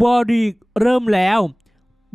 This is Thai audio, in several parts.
บอดีกเริ่มแล้ว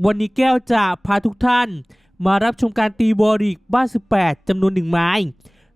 วันนี้แก้วจะพาทุกท่าน มารับชมการตีบอดีกบ้าน 18จำนวนหนึ่งไม้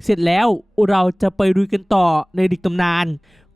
เสร็จแล้วเราจะไปรุยกันต่อในดิกตำนาน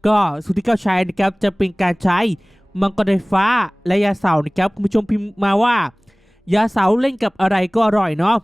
ก็สุดที่เก้าใช้นะครับจะเป็นการใช้มังกรไฟฟ้าและยาเสานะครับคุณผู้ชมพิมพ์มาว่า ยาเสาเล่นกับอะไรก็อร่อยเนาะ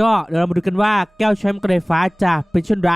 ก็เดี๋ยวเรามาดูกันว่าแก้วใช้มังกรไฟฟ้าจะเป็นเช่นไร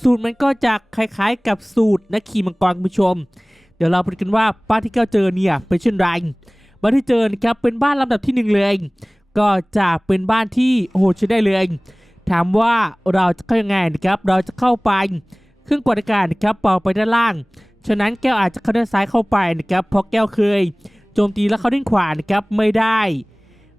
สูตรมันก็จะคล้ายๆกับสูตรนักขี่มังกรคุณผู้ชม เดี๋ยวเราไปดูกันว่าบ้านที่แก้วเจอเนี่ยเป็นเช่นไรบ้านที่เจอนะครับเป็นบ้านลำดับที่หนึ่งเลย ก็จะเป็นบ้านที่โหดใช้ได้เลย ถามว่าเราจะเข้ายังไงนะครับเราจะเข้าไปเครื่องกดอากาศนะครับเป่าไปด้านล่าง ฉะนั้นแก้วอาจจะเข้าด้านซ้ายเข้าไปนะครับเพราะแก้วเคยโจมตีแล้วเข้าด้านขวานะครับไม่ได้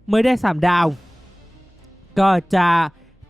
ไม่ได้สามดาว ก็จะ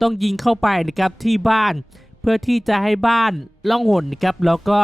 ต้องยิงเข้าไปนะครับที่บ้าน เพื่อที่จะให้บ้านล่องหนนะครับแล้วก็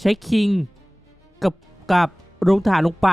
ใช้คิง กับกับโรงถ่านลงไป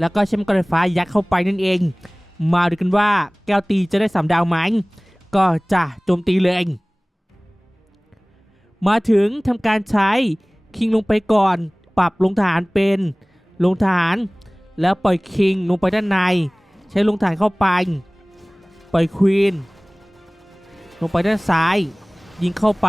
แล้วก็ใช้มังกรไฟฟ้ายัดเข้าไปนั่นเอง มาดูกันว่าแก้วตีจะได้สามดาวไหมก็จะโจมตีเลยเองมาถึงทำการใช้คิงลงไปก่อน ปรับลงฐานเป็นลงฐาน แล้วปล่อยคิงลงไปด้านใน ใช้ลงฐานเข้าไป ปล่อยควีนลงไปด้านซ้าย ยิงเข้าไป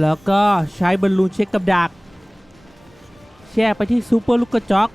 แล้วก็ใช้บอลลูนเช็คกับดัก แช่ไปที่ซูเปอร์ลูกกระจอก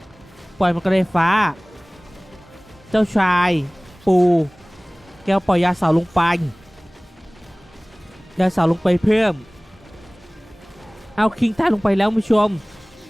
ปล่อยมันกระไฟฟ้า เจ้าชาย ปู แก้วปล่อยยาเสาลงไปยาเสาลงไปเพิ่ม เอาคิงใต้ลงไปแล้วผู้ชม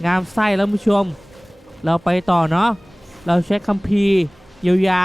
งามไส้แล้วผู้ชม เราไปต่อเนาะเราใช้คัมภีร์เยียวยา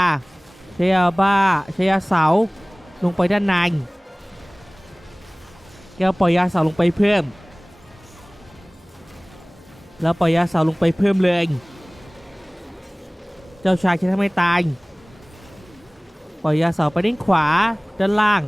ใช้ยาบ้าใช้ยาเสาลงไปด้านในแก้วปล่อยยาเสาลงไปเพิ่ม แล้วปล่อยยาเสาลงไปเพิ่มเลยเจ้าชายจะทำให้ตาย ปล่อยยาเสาไปด้านขวาด้านล่าง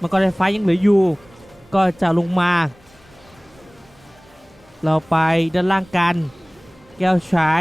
มังกรไฟฟ้ายังเหลืออยู่ ก็จะลงมา เราไปด้านล่างกัน แก้วใช้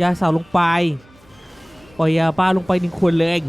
ยาเสาลงไป ปล่อยยาบ้าลงไปหนึ่งขวดเลย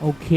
โอเค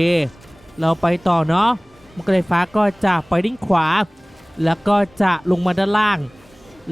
เราไปต่อเนาะมังกรไฟฟ้าก็จะไปด้านขวา แล้วก็จะลงมาด้านล่าง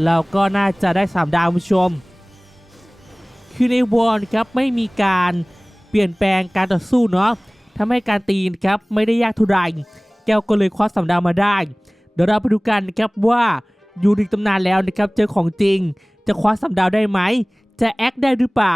เราก็น่าจะได้ 3 ดาวผู้ชม คือในวอลครับไม่มีการเปลี่ยนแปลงการต่อสู้เนาะทำให้การตีนครับไม่ได้ยากท่าไหร่แก้วก็เลยคว้าสามดาวมาได้ เดี๋ยวเราไปดูกันนะครับว่าอยู่ในตำนานแล้วนะครับเจอของจริง จะคว้าสามดาวได้ไหม จะแอคได้หรือเปล่า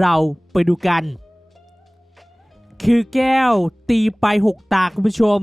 เราไปดูกัน คือแก้วตีไป 6 ตาคุณผู้ชม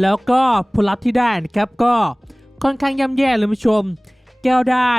แล้วก็ผลลัพธ์ที่ได้นะครับก็ค่อนข้างย่ำแย่เลยคุณผู้ชม แก้วได้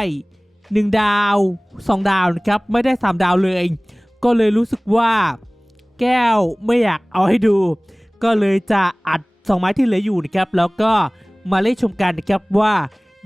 1 ดาว 2 ดาวนะครับไม่ได้ 3 ดาวเลย ก็เลยรู้สึกว่า แก้วไม่อยากเอาให้ดู ก็เลยจะอัดสองไม้ที่เหลืออยู่นะครับแล้วก็มาเล่นชมกันนะครับว่า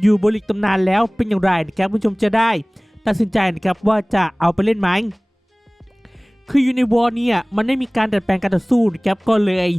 อยู่บริกตำนานแล้วเป็นอย่างไรนะครับคุณผู้ชมจะได้ตัดสินใจนะครับว่าจะเอาไปเล่นไหมคืออยู่ในวอร์เนี่ยมันไม่มีการดัดแปลงการต่อสู้นะครับก็เลย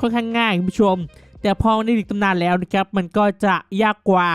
ค่อนข้างง่ายคุณผู้ชม แต่พอในดิกตำนานแล้วนะครับมันก็จะยากกว่า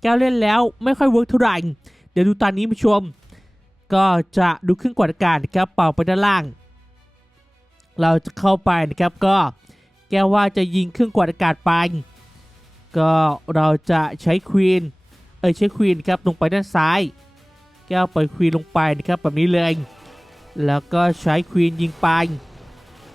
แก้วเล่นแล้วไม่ค่อยเวิร์กเท่าไหร่ เดี๋ยวดูตอนนี้ผู้ชม ก็จะดูเครื่องกวาดอากาศนะครับเป่าไปด้านล่าง เราจะเข้าไปนะครับก็แก้วว่าจะยิงเครื่องกวาดอากาศไป ก็เราจะใช้ควีนเอ้ยใช้ควีนครับลงไปด้านซ้าย แก้วปล่อยควีนลงไปนะครับแบบนี้เลย แล้วก็ใช้ควีนยิงไป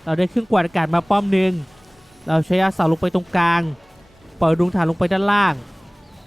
เราได้เครื่องกวาดอากาศมาป้อมหนึ่ง เราใช้ยาเสาลงไปตรงกลาง ปล่อยดวงฐานลงไปด้านล่าง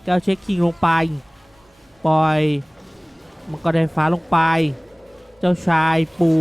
แก้วเช็คคิงลงไป ปล่อยมังกรไฟฟ้าลงไป เจ้าชายปู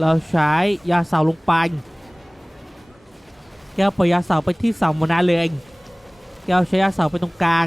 เราใช้ยาเสาลงไป แก้วปล่อยยาเสาไปที่เสามนาเลย แก้วใช้ยาเสาไปตรงกลาง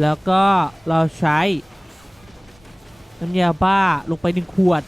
แล้วก็เราใช้น้ำยาบ้าลงไปหนึ่งขวด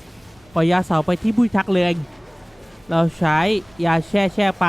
ปล่อยยาเสาไปที่บุยทักเลย เราใช้ยาแช่แช่ไป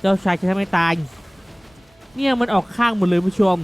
เจ้าชายจะทำให้ตาย เนี่ยมันออกข้างหมดเลยผู้ชม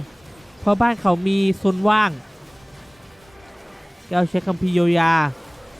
เพราะบ้านเขามีโซนว่างแก้วใช้คัมภีร์เยียา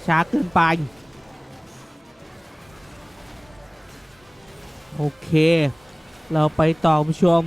ช้าเกินไป โอเค เราไปต่อผู้ชม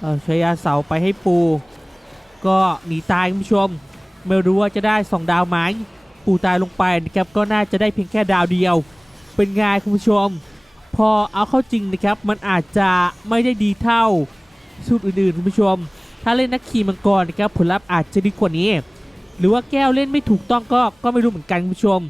เราใช้ยาเสาไปให้ปู ก็หนีตายผู้ชม ไม่รู้ว่าจะได้2ดาวไหม ปูตายลงไปนะครับก็น่าจะได้เพียงแค่ดาวเดียว เป็นไงคุณผู้ชม พอเอาเข้าจริงนะครับมันอาจจะไม่ได้ดีเท่าสูตรอื่นๆคุณผู้ชม ถ้าเล่นนักขี่มังกรนะครับผลลัพธ์อาจจะดีกว่านี้ หรือว่าแก้วเล่นไม่ถูกต้องก็ก็ไม่รู้เหมือนกันคุณผู้ชม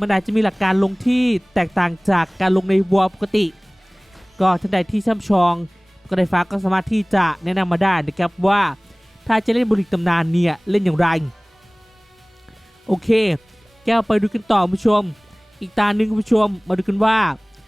มันอาจจะมีหลักการลงที่แตกต่างจากการลงในวอลปกติ ก็ท่านใดที่ช่ำชองก็ได้ฟ้าก็สามารถที่จะแนะนำมาได้นะครับว่าถ้าจะเล่นบุริกตำนานเนี่ย เล่นอย่างไร โอเค แก้วไปดูกันต่อคุณผู้ชม อีกตาหนึ่งคุณผู้ชม มาดูกันว่า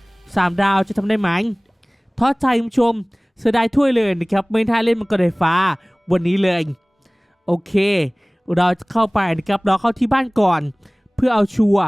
3 ดาวจะทำได้ไหมท้อใจคุณผู้ชม เสียดายถ้วยเลยนะครับ ไม่ท่าเล่นมังกรไฟฟ้าวันนี้เลย โอเค เราจะเข้าไปนะครับเราเข้าที่บ้านก่อน เพื่อเอาชัวร์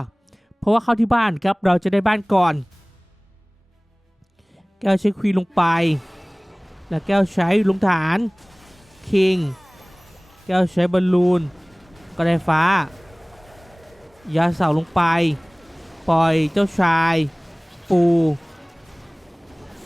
เพราะว่าเข้าที่บ้านครับเราจะได้บ้านก่อน แก้วใช้ควีนลงไป แล้วแก้วใช้ลงฐานคิงแก้วใช้บอลลูนกระได้ฟ้า ยาเสาลงไป ปล่อยเจ้าชาย ปู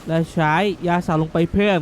และใช้ยาเสาลงไปเพิ่ม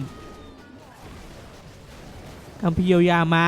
คำพิเยียวยามา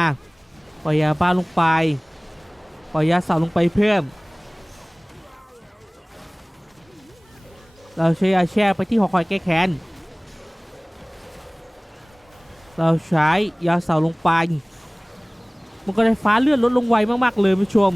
ปล่อยยาบ้าลงไป ปล่อยยาเสาลงไปเพิ่ม เราใช้ยาแช่ไปที่หอคอยแก้แค้นเราใช้ยาเสาลงไป มันก็ได้ฟ้าเลื่อนลดลงไวมาก ๆ เลยผู้ชม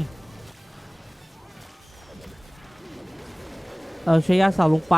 เราใช้ยาเสาลงไป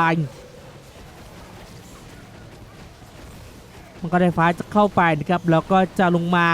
มันก็ได้ฟ้าจะเข้าไปนะครับ แล้วก็จะลงมา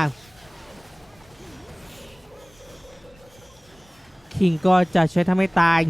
คิงก็จะใช้ทำให้ตาย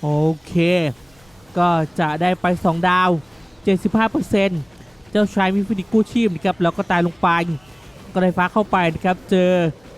โอเค ก็จะได้ไป 2 ดาว 75%เจ้าชายมีฟินิกู้ชีพนะครับ แล้วก็ตายลงไป ก็ได้ฟ้าเข้าไปนะครับ เจอ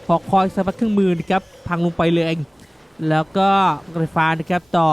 หอกคอยสะพัดเครื่องมือนะครับ พังลงไปเลย แล้วก็ก็ได้ฟ้านะครับต่อ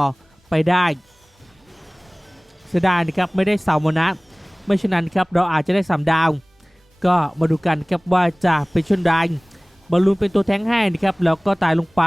ไปได้เสียดายนะครับไม่ได้เสาโมนะไม่ฉะนั้นครับเราอาจจะได้สามดาว ก็มาดูกันครับว่าจะเป็นเช่นไรบอลลูนเป็นตัวแทงให้นะครับแล้วก็ตายลงไป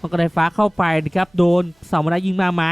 มันก็ได้ฟ้าเข้าไปนะครับโดนเสาโมนะยิงมาไหม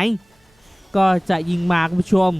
ก็จะยิงมาคุณผู้ชม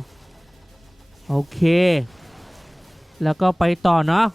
โอเค แล้วก็ไปต่อเนาะ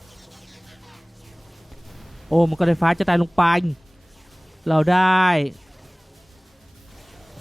โอ้มันก็ไฟฟ้าจะตายลงไป เราได้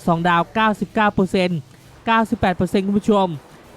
2 ดาว 99% 98%คุณผู้ชม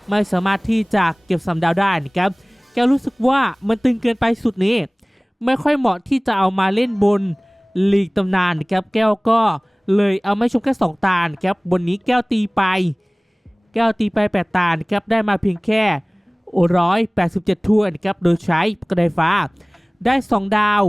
ไม่สามารถที่จะเก็บสามดาวได้นะครับแกรู้สึกว่ามันตึงเกินไปสุดนี้ ไม่ค่อยเหมาะที่จะเอามาเล่นบนลีกตำนานนะครับแก้วก็เลยเอาไม่ชมแค่ 2 ตาครับบนนี้แก้วตีไปแก้วตีไป 8 ตาครับได้มาเพียงแค่ร้อยแปดสิบเจ็ดถ้วยนะครับโดยใช้กระไดฟ้า ได้ 2 ดาว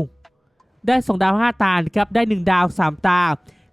ได้ 2 ดาว 5 ตานะครับได้ 1 ดาว 3 ตา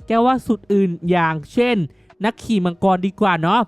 แก้วว่าสุดอื่นอย่างเช่น นักขี่มังกรดีกว่าเนาะ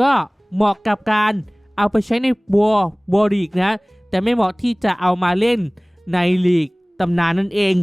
ก็เหมาะกับการเอาไปใช้ในบัวบัวลีกนะ แต่ไม่เหมาะที่จะเอามาเล่นในลีกตำนานนั่นเอง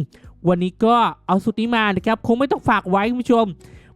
วันนี้ก็เอาสุดนี้มานะครับคงไม่ต้องฝากไว้คุณผู้ชม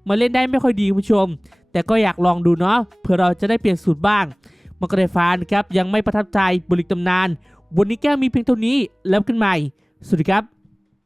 มาเล่นได้ไม่ค่อยดีคุณผู้ชม แต่ก็อยากลองดูเนาะเพื่อเราจะได้เปลี่ยนสูตรบ้างมังกรไฟฟ้านะครับยังไม่ประทับใจบริกตำนาน วันนี้แก้วมีเพียงเท่านี้แล้วกันใหม่ สวัสดีครับ